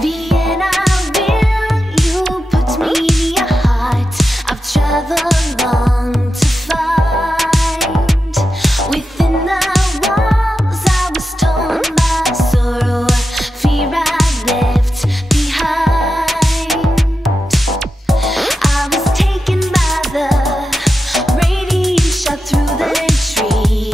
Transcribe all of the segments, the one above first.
Vienna, will you put me in your heart? I've traveled.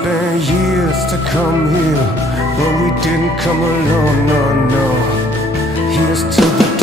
spent years to come here, but we didn't come alone, no, no. Here's to the